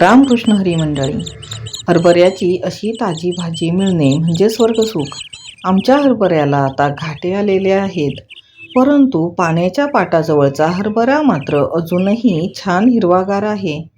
रामकृष्ण हरी मंडळी हरभऱ्याची अशी ताजी भाजी मिळणे म्हणजे स्वर्गसुख आमच्या हरभऱ्याला आता घाटे आलेले आहेत परंतु पाण्याच्या पाटाजवळचा हरभरा मात्र अजूनही छान हिरवागार आहे.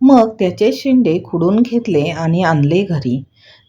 मग त्याचे शेंडे खुडून घेतले आणि आणले घरी.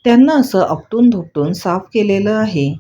त्यांना असं आपटून धुपटून साफ केलेलं आहे.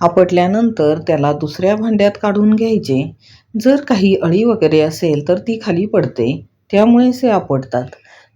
आपटल्यानंतर त्याला दुसऱ्या भांड्यात काढून घ्यायचे. जर काही अळी वगैरे असेल तर ती खाली पडते. त्यामुळे असे आपटतात.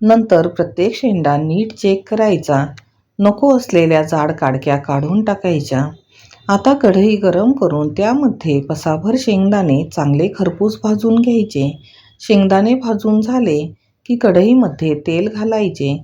नंतर प्रत्येक शेंडा नीट चेक करायचा. नको असलेल्या जाड काडक्या काढून टाकायच्या. आता कढई गरम करून त्यामध्ये पसाभर शेंगदाणे चांगले खरपूस भाजून घ्यायचे. शेंगदाणे भाजून झाले की कढईमध्ये तेल घालायचे.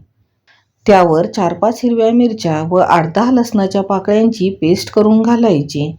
त्यावर चार पाच हिरव्या मिरच्या व आठ दहा लसणाच्या पाकळ्यांची पेस्ट करून घालायची.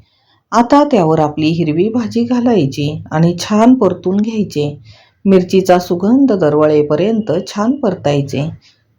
आता त्यावर आपली हिरवी भाजी घालायची आणि छान परतून घ्यायचे. मिरचीचा सुगंध दरवळेपर्यंत छान परतायचे.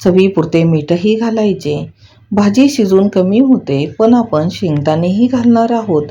चवीपुरते मीठही घालायचे. भाजी शिजून कमी होते पण आपण शेंगदाणेही घालणार आहोत.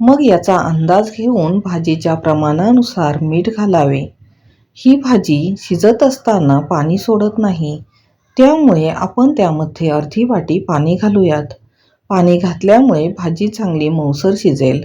मग याचा अंदाज घेऊन भाजीच्या प्रमाणानुसार मीठ घालावे. ही भाजी शिजत असताना पाणी सोडत नाही. त्यामुळे आपण त्यामध्ये अर्धी वाटी पाणी घालूयात. पाणी घातल्यामुळे भाजी चांगली मऊसर शिजेल.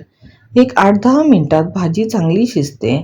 एक आठ दहा मिनिटात भाजी चांगली शिजते.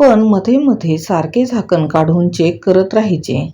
पण मध्ये मध्ये सारखे झाकण काढून चेक करत राहायचे.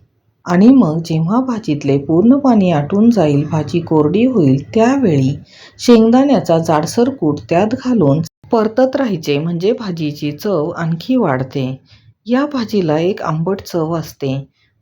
आणि मग जेव्हा भाजीतले पूर्ण पाणी आटून जाईल भाजी कोरडी होईल त्यावेळी शेंगदाण्याचा जाडसर कूट त्यात घालून परतत राहायचे. म्हणजे भाजीची चव आणखी वाढते. या भाजीला एक आंबट चव असते.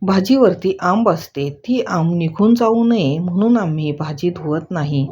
भाजीवरती आंब असते. ती आंब निघून जाऊ नये म्हणून आम्ही भाजी धुवत नाही.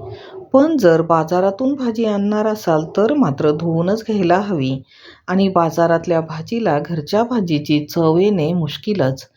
पण जर बाजारातून भाजी आणणार असाल तर मात्र धुवूनच घ्यायला हवी. आणि बाजारातल्या भाजीला घरच्या भाजीची चव येणे मुश्किलच.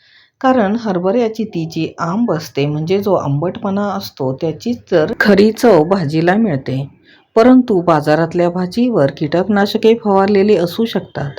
कारण हरभऱ्याची ती जी आंब असते म्हणजे जो आंबटपणा असतो त्याचीच तर खरी चव भाजीला मिळते. परंतु बाजारातल्या भाजीवर कीटकनाशके फवारलेली असू शकतात.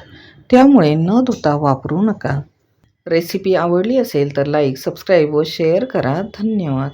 त्यामुळे न धुता वापरू नका. रेसिपी आवडली असेल तर लाईक सबस्क्राईब व शेअर करा. धन्यवाद.